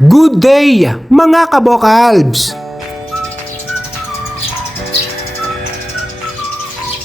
Good day, mga kabokalbs!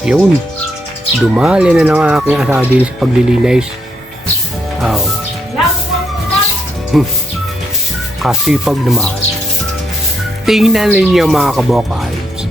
Yun, dumali na ng aking asawa din sa paglilinis. Aw, kasipag naman. Tingnan ninyo mga kabokalbs.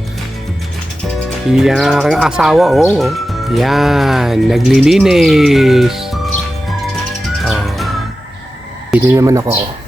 Yan ang aking asawa, oh. Yan, naglilinis. Oh. Dito naman ako. oh.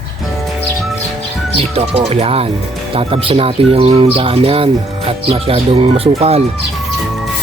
Dito ako, yan. Tatabsan natin yung daan yan at masyadong masukal.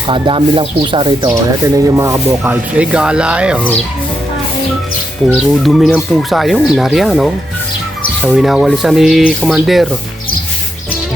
Kadami lang pusa rito. Ito na yung mga kabokals. Eh, gala eh. Oh. Puro dumi ng pusa yun. Nariyan, oh. So, winawalisan ni Commander.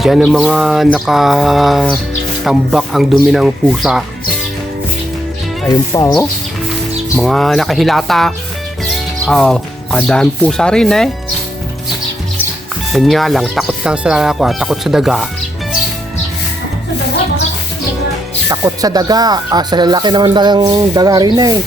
Diyan ang mga nakatambak ang dumi ng pusa. Ayun pa, oh. Mga nakahilata. Oh, kadami pusa rin eh. Yun nga lang, takot lang sa ako, ah, takot sa daga. Takot sa daga. Ah, sa lalaki naman ng daga rin eh.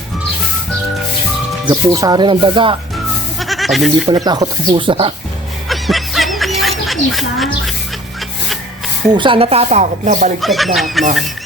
Gapusa rin ang daga. Pag hindi pa natakot ang pusa. Pusa natatakot na, baligtad na. Ma.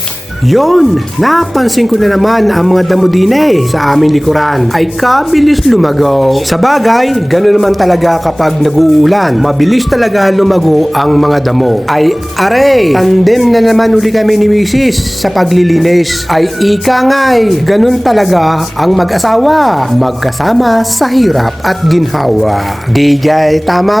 Yon, napansin ko na naman ang mga damo din eh sa aming likuran ay kabilis lumago. Sa bagay, gano'n naman talaga kapag nag-uulan. Mabilis talaga lumago ang mga damo. Ay are, tandem na naman uli kami ni Mrs. sa paglilinis. Ay ika nga'y, ganun talaga ang mag-asawa. Magkasama sa hirap at ginhawa. DJ, tama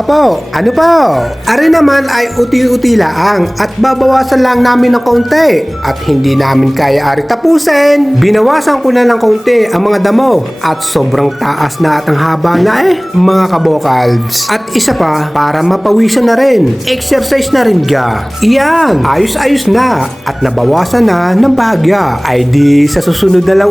po. Ano po? Are naman ay uti-uti laang at babawasan lang namin ng kaunti at hindi namin kaya ari tapusin. Binawasan ko na ng kaunti ang mga damo at sobrang taas na at ang haba na eh mga kabokalbs. At isa pa para mapawisan na rin. Exercise na rin ga. Iyan, ayos-ayos na at nabawasan na ng bahagya. Ay di sa susunod na lang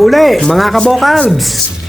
uli mga kabokalbs.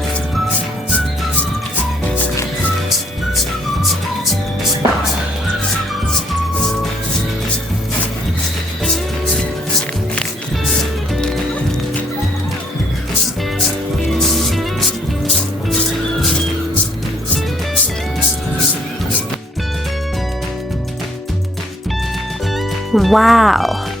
Wow.